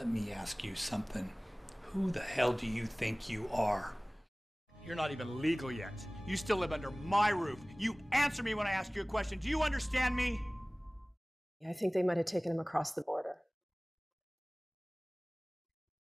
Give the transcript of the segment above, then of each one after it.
Let me ask you something. Who the hell do you think you are? You're not even legal yet. You still live under my roof. You answer me when I ask you a question. Do you understand me? I think they might have taken him across the border.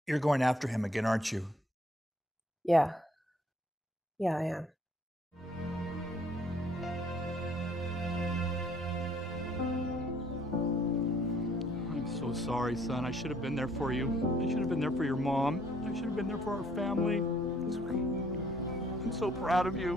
You're going after him again, aren't you? Yeah. Yeah, I am. So sorry, son. I should have been there for you. I should have been there for your mom. I should have been there for our family. I'm so proud of you.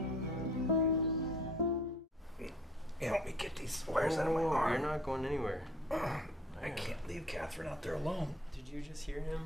Help me get these wires out of my Oh, arm. You're not going anywhere. I can't leave Catherine out there alone. Did you just hear him?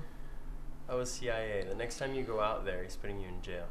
I was CIA. The next time you go out there, he's putting you in jail.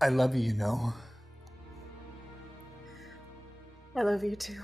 I love you, you know. I love you too.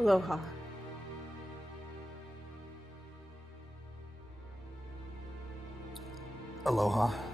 Aloha. Aloha.